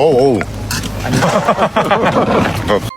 โอ้โห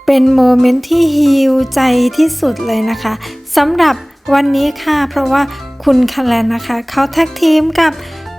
เป็นโมเมนต์ที่ฮิวใจที่สุดเลยนะคะสำหรับวันนี้ค่ะ เพราะว่าคุณคันแลนนะคะ เขาแท็กทีมกับ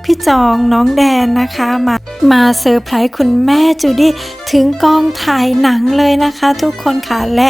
พี่จองน้องแดนนะคะมามาเซอร์ไพรส์คุณแม่จูดี้ถึงกองถ่ายหนังเลยนะคะ ทุกคนค่ะและ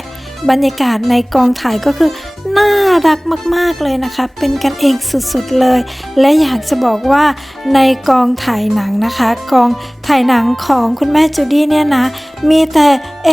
บรรยากาศในกองถ่ายก็คือ น่ารักมากๆเลยนะคะ เป็นกันเองสุดๆเลย และอยากจะบอกว่าในกองถ่ายหนังนะคะ กองถ่ายหนังของคุณแม่จูดี้เนี่ยนะ มีแต่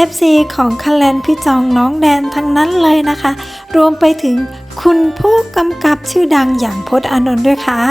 FC ของคันแลนพี่จองน้องแดนทั้งนั้นเลยนะคะ รวมไปถึงคุณผู้กำกับชื่อดังอย่างพจน์อานนท์ด้วยค่ะ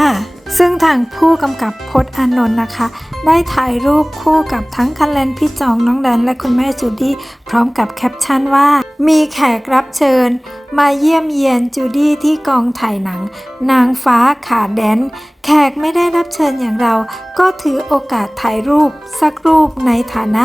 ซึ่งทางผู้กำกับพจน์อานนท์นะคะ ได้ถ่ายรูปคู่กับทั้งคันแลนพี่จองน้องแดนและคุณแม่จูดี้พร้อมกับแคปชั่นว่า มีแขกรับเชิญ มาเยี่ยมเยียนจูดี้ที่กองถ่ายหนัง นางฟ้าขาแดน แขกไม่ได้รับเชิญอย่างเรา ก็ถือโอกาสถ่ายรูป สักรูปในฐานะ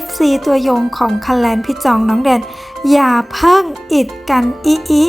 FC ตัวยงของคันแลนพี่จองน้องแดนอย่าเพิ่งอิดกันอีอี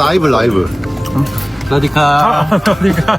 ไลฟ์ไลฟ์ สวัสดีครับ สวัสดีครับ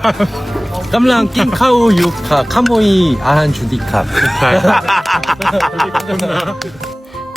กำลังกินข้าวอยู่ค่ะขโมยอาหารชุดีครับ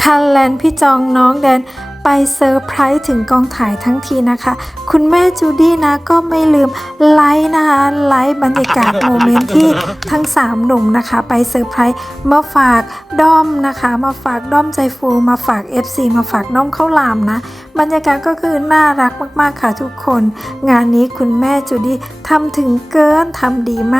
คันแลนพี่จองน้องแดน ไปเซอร์ไพรส์ถึงกองถ่ายทั้งทีนะคะ คุณแม่จูดี้นะก็ไม่ลืมไลฟ์นะคะไลฟ์บรรยากาศโมเมนต์ที่ทั้ง 3 หนุ่มนะคะ ไปเซอร์ไพรส์มาฝากด้อมนะคะ มาฝากด้อมใจฟูมาฝาก FC มาฝากน้องข้าวหลามนะ บรรยากาศก็คือน่ารักมากๆค่ะทุกคน งานนี้คุณแม่จูดี้ทำถึงเกินทำดีม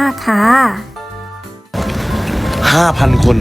ากค่ะห้าพันคน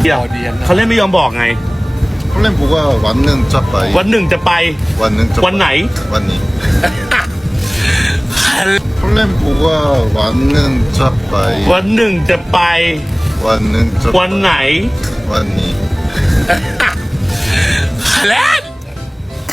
เดี๋ยวเขาเล่นไม่ยอมบอกไง 콜렘 보가 왔는 짜빠이 วันหนึ่งจะไป 왔는 짜빠이 วันไหน 왔니 콜렘 보가 왔는 짜빠이 วันหนึ่งจะไป 왔는 짜빠이 วันไหน 왔니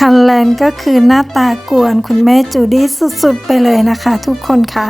คันแลนก็คือหน้าตากวนคุณแม่จูดี้สุดๆไปเลยนะคะ ทุกคนคะ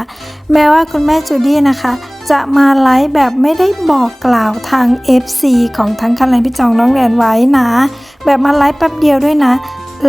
แม้ว่าคุณแม่จูดี้นะคะ จะมาไลฟ์แบบไม่ได้บอกกล่าวทาง FC ของทั้งคันแลนพี่จองน้องแดนไว้นะ แบบมาไลฟ์แป๊บเดียวด้วยนะ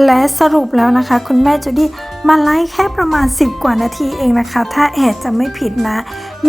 และสรุปแล้วนะคะ คุณแม่จูดี้มาไลฟ์แค่ประมาณ 10 กว่านาทีเองนะคะ ถ้าแอดจะไม่ผิดนะ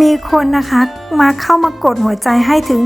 มีคนนะคะมาเข้ามากดหัวใจให้ถึง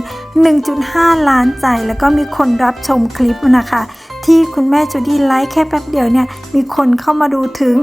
1.5 ล้านใจ แล้วก็มีคนรับชมคลิปนะคะ ที่คุณแม่จูดี้ไลฟ์แค่แป๊บเดียวเนี่ย มีคนเข้ามาดูถึง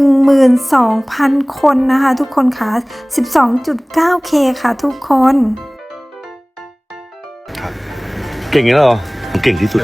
12,000 คนนะคะ ทุกคนค่ะ 12.9k ค่ะ ทุกคนเก่งอย่างนี้เหรอเก่งที่สุด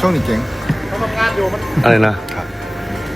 쇼 อะไรนะ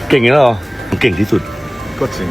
เก่งงี้หรอเก่งที่สุด ก็จริง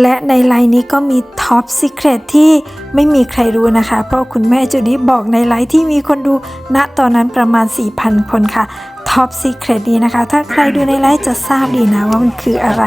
และในไลน์นี้ก็มีท็อปซิเครตที่ไม่มีใครรู้นะคะ เพราะคุณแม่จุดี้บอกในไลน์ที่มีคนดูณตอนนั้นประมาณ 4,000 คนค่ะ ท็อปซีเครตนี้นะคะ ถ้าใครดูในไลฟ์จะทราบดีนะว่ามันคืออะไร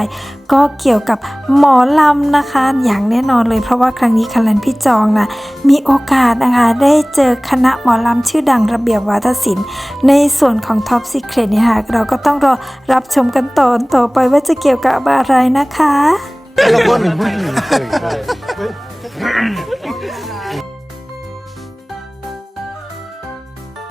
ก็เกี่ยวกับหมอลำนะคะ อย่างแน่นอนเลยเพราะว่าครั้งนี้คันลันพี่จองนะมีโอกาสนะคะได้เจอคณะหมอลำชื่อดังระเบียบวาทศิลป์ในส่วนของท็อปซีเครตนี่ค่ะเราก็ต้องรอรับชมกันต่อต่อไปว่าจะเกี่ยวกับอะไรนะคะ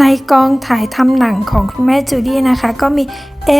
ในกองถ่ายทำหนังของคุณแม่จูดี้นะคะ ก็มี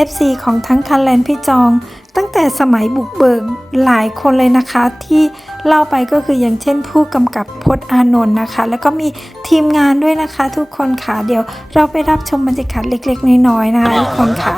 FC ของทั้งคันแลนพี่จอง ตั้งแต่สมัยบุกเบิกหลายคนเลยนะคะ ที่เล่าไปก็คืออย่างเช่นผู้กำกับพจน์อานนท์นะคะ แล้วก็มีทีมงานด้วยนะคะทุกคนค่ะ เดี๋ยวเราไปรับชมบรรยากาศเล็กๆ น้อยๆนะคะทุกคนค่ะ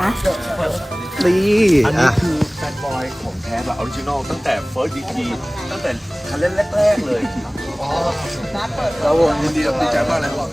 นี่อันนี้คือ แฟนบอยของแท้แบบออริจินอลตั้งแต่เฟิร์สดีทีตั้งแต่คันเล่นแรกๆเลยแล้วผมยินดีกับดีใจมากเลยครับ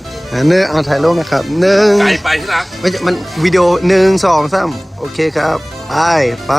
หนึ่งเอาถ่ายรูปนะครับหนึ่งไกลไปที่รักไม่ใช่มันวิดีโอหนึ่งสองสามโอเคครับไปไป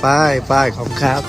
ไปไปขอบคุณครับ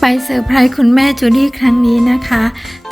ไปเซอร์ไพรส์คุณแม่จูดี้ครั้งนี้นะคะ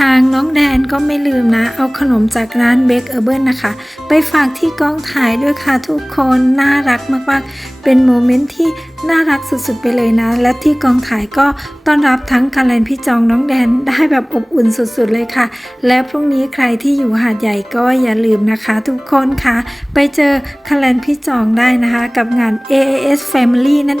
ทางน้องแดนก็ไม่ลืมนะ เอาขนมจากร้านเบคเออร์เบิร์นะคะ ไปฝากที่กล้องถ่ายด้วยค่ะทุกคนน่ารักมากๆ เป็นโมเมนต์ที่น่ารักสุดๆไปเลยนะ และที่กองถ่ายก็ต้อนรับทั้งการแลนพี่จองน้องแดนได้แบบอบอุ่นสุดๆเลยค่ะ และพรุ่งนี้ใครที่อยู่หาดใหญ่ก็อย่าลืมนะคะ ทุกคนค่ะ ไปเจอคาแลนพี่จองได้นะคะ กับงาน AAS Family นั่น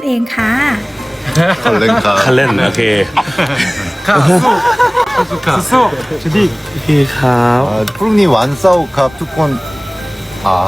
เองค่ะ คันเล่นครับ คันเล่นโอเค ข้าว ชุดี โอเคครับ 아, 푸르니 완싸우 갑 투콘 อ่า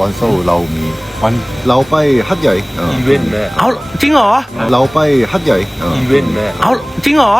วันเสาร์เรามี วัน เราไปฮัดใหญ่เออ อีเวนต์แม่ เอาจริงเหรอ เราไปฮัดใหญ่เออ อีเวนต์แม่ เอาจริงเหรอ